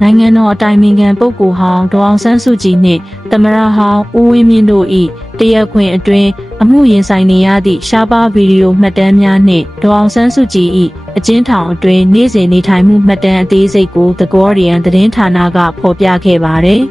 နိုင်ငံတော်အတိုင်ပင်ခံပုဂ္ဂိုလ်ဟောင်းဒေါအောင်ဆန်းစုကြည်နှင့်သမရဟောင်းဦးဝင်းမြင့်တို့၏တရားခွင်အတွင်းအမှုရင်ဆိုင်နေရသည့်ရှားပါးဗီဒီယိုမှတ်တမ်းများနှင့်ဒေါအောင်ဆန်းစုကြည်၏အကျဉ်းထောင်အတွင်းနေ့စဉ်နေထိုင်မှုမှတ်တမ်းအသေးစိတ်ကို The Guardian သတင်းဌာနကဖော်ပြခဲ့ပါသည်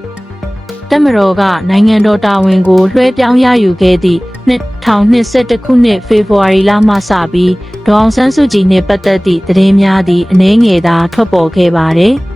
။တက်မတော်ကနိုင်ငံတော်တာဝန်ကိုလွှဲပြောင်းရယူခဲ့သည့်2021ခုနှစ်ဖေဖော်ဝါရီလမှစပြီးဒေါအောင်ဆန်းစုကြည်နှင့်ပတ်သက်သည့်သတင်းများသည့်အနှဲငယ်သာထွက်ပေါ်ခဲ့ပါသည်။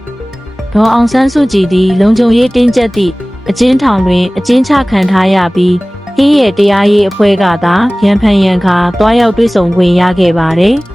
ဒေါအောင်ဆန်းစုကြည်သည်လုံခြုံရေးတင်းကျပ်သည့်အကျဉ်းထောင်တွင်အကျဉ်းချခံထားရပြီးအင်းရဲ့တရားရေးအဖွဲ့ကသာရန်ဖန်ရန်ခါတွားရောက်တွေ့ဆုံခွင့်ရခဲ့ပါသည်။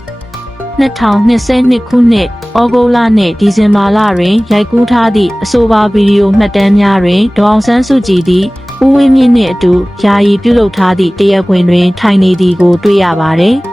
2022ခုနှစ်ဩဂုတ်လနှင့်ဒီဇင်ဘာလတွင်ရိုက်ကူးထားသည့်အဆိုပါဗီဒီယိုမှတ်တမ်းများတွင်ဒေါအောင်ဆန်းစုကြည်သည်ဦးဝင်းမြင့်နှင့်အတူယာယီပြုလုပ်ထားသည့်တရားခွင်တွင်ထိုင်နေသည်ကိုတွေ့ရပါသည်။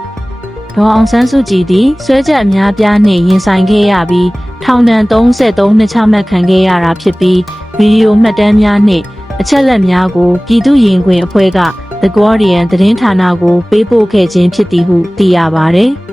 ဒေါအောင်ဆန်းစုကြည်သည်ဆွဲချက်အများပြားနှင့်ရင်ဆိုင်ခဲ့ရပြီးထောင်ဒဏ်33နှစ်ချမှတ်ခံခဲ့ရတာဖြစ်ပြီးဗီဒီယိုမှတ်တမ်းများနှင့်အချက်လက်များကိုပြည်သူ့ရင်ခွင်အဖွဲ့က The Guardian သတင်းဌာနကို ပေးပို့ခဲ့ခြင်းဖြစ်သည်ဟုသိရပါသည်။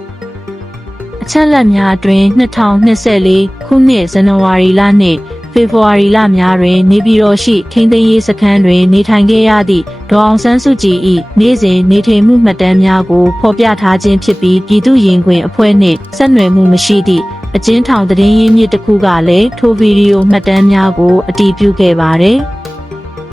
အချက်လက်များအတွင်း2024ခုနှစ်ဇန်နဝါရီလနှင့် ဖေဖော်ဝါရီလများတွင် နေပြည်တော်ရှိထိန်းသိမ်းရေးစခန်းတွင် နေထိုင်ခဲ့ရသည့်ဒေါအောင်ဆန်းစုကြည်၏နေ့စဉ်နေထိုင်မှုမှတ်တမ်းများကိုဖော်ပြထားခြင်းဖြစ်ပြီးပြည်သူ့ရင်ခွင်အဖွဲ့နှင့်ဆက်နွယ်မှုမရှိသည့်အကျဉ်းထောင်သတင်းရင်းမြစ်တစ်ခုကလည်းထိုဗီဒီယိုမှတ်တမ်းများကိုအတည်ပြုခဲ့ပါသည်။